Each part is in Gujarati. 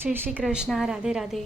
જય શ્રી કૃષ્ણ, રાધે રાધે.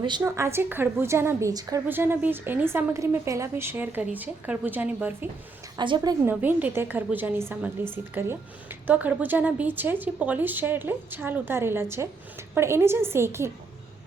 વિષ્ણુ, આજે ખરબૂજાના બીજ ખરબૂજાના બીજ એની સામગ્રી મેં પહેલાં બી શેર કરી છે, ખરબૂજાની બરફી. આજે આપણે એક નવીન રીતે ખરબૂજાની સામગ્રી સિદ્ધ કરીએ. તો આ ખરબૂજાના બીજ છે, જે પોલિશ છે એટલે છાલ ઉતારેલા છે. પણ એને જે શેકી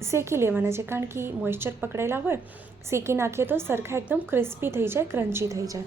શેકી લેવાના છે, કારણ કે મોઇશ્ચર પકડેલા હોય, શેકી નાખીએ તો સરખા એકદમ ક્રિસ્પી થઈ જાય ક્રન્ચી થઈ જાય.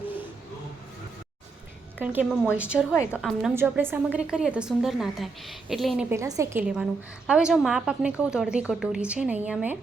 કારણ કે એમાં મોઇશ્ચર હોય તો આમનામ જો આપણે સામગ્રી કરીએ તો સુંદર ના થાય. એટલે એને પહેલાં શેકી લેવાનું. હવે જો માપ આપને કહું તો અડધી કટોરી છે ને અહીંયા મેં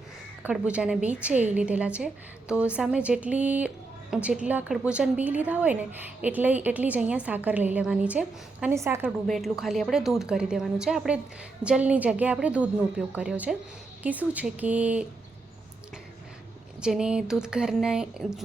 ખરબૂજાના બીજ છે એ લીધેલા છે. તો સામે જેટલી, જેટલા ખરબૂજાના બી લીધા હોય ને એટલે એટલી જ અહીંયા સાકર લઈ લેવાની છે. અને સાકર ડૂબે એટલું ખાલી આપણે દૂધ કરી દેવાનું છે. આપણે જલની જગ્યાએ આપણે દૂધનો ઉપયોગ કર્યો છે. કે શું છે કે જેને દૂધ ઘરને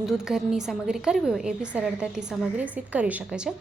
દૂધ ઘરની સામગ્રી કરવી હોય એ બી સરળતાથી સામગ્રી સિદ્ધ કરી શકે છે.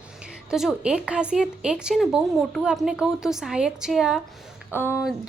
તો જો એક ખાસિયત એક છે ને બહુ મોટું આપને કહું તો સહાયક છે આ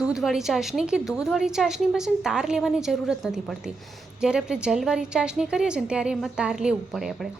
દૂધવાળી ચાસણી કે દૂધવાળી ચાસણીમાં છે ને તાર લેવાની જરૂરત નથી પડતી. જ્યારે આપણે જલવાળી ચાસણી કરીએ છીએ ને ત્યારે એમાં તાર લેવું પડે આપણે.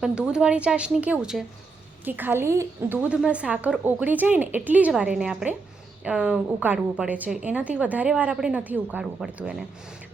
પણ દૂધવાળી ચાસણી કેવું છે કે ખાલી દૂધમાં સાકર ઓગળી જાય ને એટલી જ વાર એને આપણે ઉકાળવું પડે છે. એનાથી વધારે વાર આપણે નથી ઉકાળવું પડતું એને.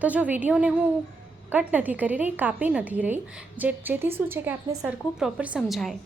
તો જો વિડીયોને હું કટ નથી કરી રહી, કાપી નથી રહી. જે, જેથી શું છે કે આપને સરખું પ્રોપર સમજાય.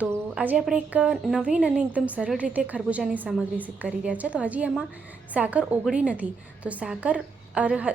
તો આજે આપણે એક નવીન અને એકદમ સરળ રીતે ખરબૂજાની સામગ્રી કરી રહ્યા છે. તો હજી એમાં સાકર ઓગળી નથી. તો સાકર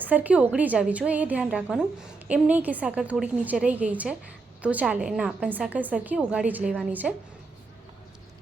સરખી ઓગળી જવી જોઈએ એ ધ્યાન રાખવાનું, એમ નહીં કે સાકર થોડીક નીચે રહી ગઈ છે, તો ચાલે. ના, પણ સાકર સરખી ઓગાળી જ લેવાની છે.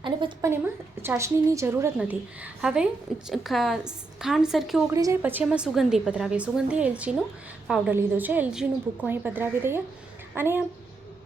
અને પણ એમાં ચાસણીની જરૂરત નથી. હવે ખાંડ સરખી ઓગળી જાય પછી એમાં સુગંધી પધરાવીએ. સુગંધી એલચીનો પાવડર લીધો છે. એલચીનું ભૂકો અહીં પધરાવી દઈએ. અને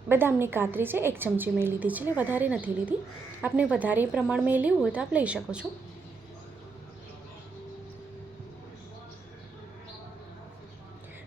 બદામની કાતરી છે, એક ચમચી મેં લીધી છે, એટલે વધારે નથી લીધી. આપને વધારે પ્રમાણમાં લેવું હોય તો આપ લઈ શકો છો.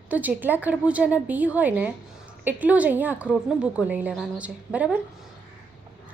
તો જેટલા ખરબૂજાના બી હોય ને, એટલો જ અહીંયા અખરોટનો ભૂકો લઈ લેવાનો છે. બરાબર?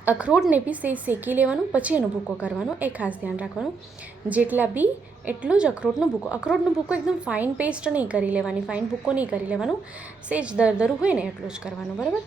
અખરોટને બી સે શેકી લેવાનું, પછી એનો ભૂકો કરવાનો, એ ખાસ ધ્યાન રાખવાનું. જેટલા બી, એટલો જ અખરોટનો ભૂકો. અખરોટનો ભૂકો એકદમ ફાઇન પેસ્ટ નહીં કરી લેવાની ફાઇન ભૂકો નહીં કરી લેવાનું. સેજ દરદરું હોય ને એટલું જ કરવાનું, બરાબર?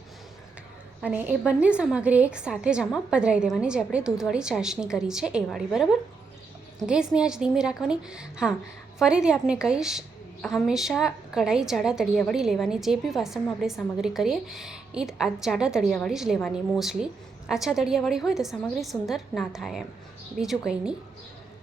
અને એ બંને સામગ્રી એક સાથે જ આમાં પધરાવી દેવાની, જે આપણે દૂધવાળી ચાસણી કરી છે, એ વાળી, બરાબર? ગેસની આંચ ધીમી રાખવાની. હા, ફરીથી આપને કહીશ, હંમેશા કઢાઈ જાડા તળિયાવાળી લેવાની. જે બી વાસણમાં આપણે સામગ્રી કરીએ એ જાડા તળિયાવાળી જ લેવાની મોસ્ટલી આછા દળિયાવાળી હોય તો સામગ્રી સુંદર ના થાય એમ. બીજું કંઈ નહીં.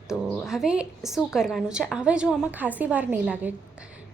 તો હવે શું કરવાનું છે? હવે જો આમાં ખાસી વાર નહીં લાગે,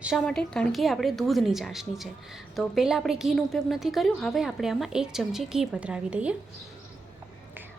શા માટે? કારણ કે આપણે દૂધની ચાસણી છે. તો પહેલાં આપણે ઘીનો ઉપયોગ નથી કર્યો, હવે આપણે આમાં એક ચમચી ઘી પધરાવી દઈએ.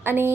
અને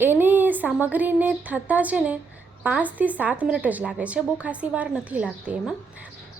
એને સામગ્રીને થતાં છે ને પાંચથી સાત મિનિટ જ લાગે છે, બહુ ખાસી વાર નથી લાગતી એમાં.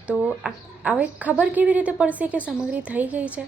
તો હવે ખબર કેવી રીતે પડશે કે સામગ્રી થઈ ગઈ છે?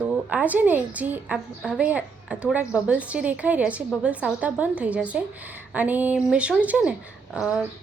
તો આ છે ને જે હવે થોડાક બબલ્સ જે દેખાઈ રહ્યા છે, બબલ્સ આવતા બંધ થઈ જશે અને મિશ્રણ છે ને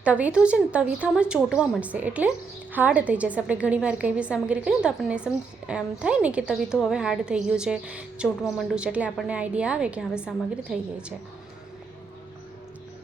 તવીથું છે ને, તવીથામાં ચોંટવા મળશે એટલે હાર્ડ થઈ જશે. આપણે ઘણીવાર કઈ બી સામગ્રી કરીએ તો આપણને સમ એમ થાય ને કે તવીથું હવે હાર્ડ થઈ ગયું છે, ચોંટવા માંડ્યું છે એટલે આપણને આઈડિયા આવે કે હવે સામગ્રી થઈ ગઈ છે.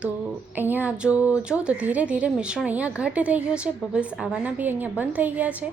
તો અહીંયા જો જો તો ધીરે ધીરે મિશ્રણ અહીંયા ઘટ થઈ ગયું છે, બબલ્સ આવવાના બી અહીંયા બંધ થઈ ગયા છે.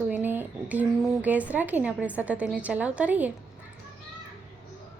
તો એને ધીમું ગેસ રાખીને આપણે સતત એને ચલાવતા રહીએ,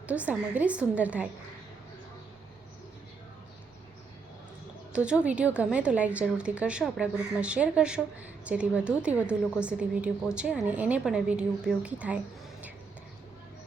તો સામગ્રી સુંદર થાય. તો જો વીડિયો ગમે તો લાઈક જરૂરથી કરશો, આપણા ગ્રુપમાં શેર કરશો, જેથી વધુથી વધુ લોકો સુધી વીડિયો પહોંચે અને એને પણ વીડિયો ઉપયોગી થાય.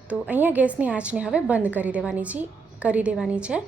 તો અહીંયા ગેસની આંચને હવે બંધ કરી દેવાની છે, કરી દેવાની છે.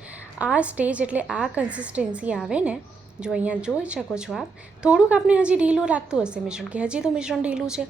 આ સ્ટેજ એટલે આ કન્સિસ્ટન્સી આવે ને જો અહીંયા જોઈ શકો છો આપ, થોડુંક આપણે હજી ઢીલું લાગતું હશે મિશ્રણ, કે હજી તો મિશ્રણ ઢીલું છે.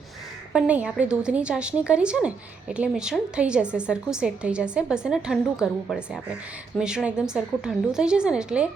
પણ નહીં, આપણે દૂધની ચાસણી કરી છે ને, એટલે મિશ્રણ થઈ જશે, સરખું સેટ થઈ જશે, બસ એને ઠંડુ કરવું પડશે આપણે. મિશ્રણ એકદમ સરખું ઠંડુ થઈ જશે ને, એટલે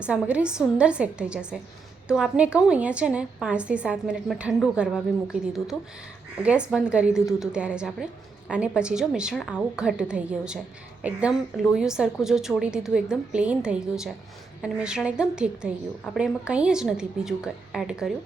સામગ્રી સુંદર સેટ થઈ જશે. તો આપને કહું, અહીંયા છે ને, પાંચથી સાત મિનિટમાં ઠંડુ કરવા બી મૂકી દીધું હતું ગેસ બંધ કરી દીધું હતું ત્યારે જ આપણે. અને પછી જો મિશ્રણ આવું ઘટ્ટ થઈ ગયું છે. એકદમ લોયું સરખું જો છોડી દીધું, એકદમ પ્લેન થઈ ગયું છે. અને મિશ્રણ એકદમ થીક થઈ ગયું. આપણે એમાં કંઈ જ નથી બીજું એડ કર્યું.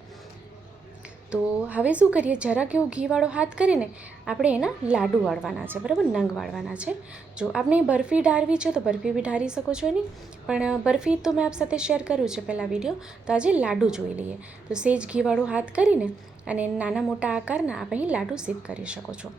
તો હવે શું કરીએ? જરાક એવું ઘીવાળો હાથ કરીને આપણે એના લાડુ વાળવાના છે, બરાબર? નંગ વાળવાના છે. જો આપણે બરફી ઢારવી છે તો બરફી બી ઢારી શકો છો એની. પણ બરફી તો મેં આપ સાથે શેર કર્યું છે પહેલાં વીડિયો. તો આજે લાડુ જોઈ લઈએ. તો સેજ ઘીવાળો હાથ કરીને અને નાના મોટા આકારના આપણે અહીં લાડુ સીપ કરી શકો છો.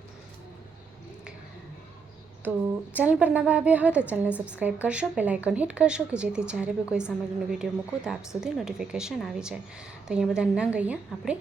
તો ચેનલ પર નવા આવ્યા હોય તો ચેનલને સબસ્ક્રાઈબ કરશો, બેલ આઇકન હિટ કરશો કે જેથી જ્યારે બી કોઈ સામગ્રીનો વીડિયો મૂકું તો આપ સુધી નોટિફિકેશન આવી જાય. તો અહીંયા બધા નંગ અહીંયા આપણે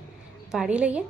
પાડી લઈએ.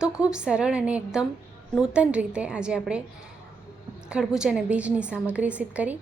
તો ખૂબ સરળ અને એકદમ નૂતન રીતે આજે આપણે ખરબૂજ અને બીજની સામગ્રી સિદ્ધ કરી.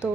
તો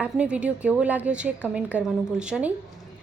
આપને વીડિયો કેવો લાગ્યો છે કમેન્ટ કરવાનું ભૂલશો નહીં.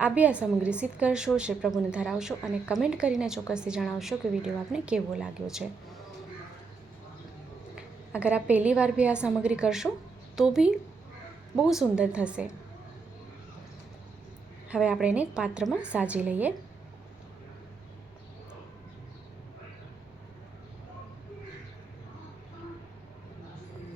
આ બી આ સામગ્રી સિદ્ધ કરશો, શ્રી પ્રભુને ધરાવશો અને કમેન્ટ કરીને ચોક્કસથી જણાવશો કે વીડિયો આપને કેવો લાગ્યો છે. અગર આપ પહેલી વાર બી આ સામગ્રી કરશો, તો બી બહુ સુંદર થશે. હવે આપણે એને એક પાત્રમાં સાજી લઈએ.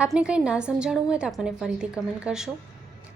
આપને કંઈ ના સમજાણું હોય તો આપણને ફરીથી કમેન્ટ કરશો.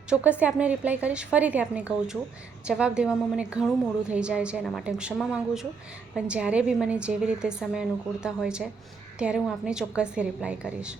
ચોક્કસથી આપને રિપ્લાય કરીશ. ફરીથી આપને કહું છું, જવાબ દેવામાં મને ઘણું મોડું થઈ જાય છે, એના માટે હું ક્ષમા માગું છું. પણ જ્યારે બી મને જેવી રીતે સમય અનુકૂળતા હોય છે, ત્યારે હું આપને ચોક્કસથી રિપ્લાય કરીશ.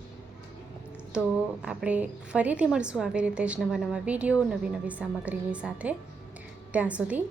તો આપણે ફરીથી મળશું આવી રીતે જ નવા નવા વીડિયો નવી નવી સામગ્રીની સાથે. ત્યાં સુધી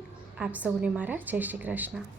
આપ સૌને મારા જય શ્રી કૃષ્ણ.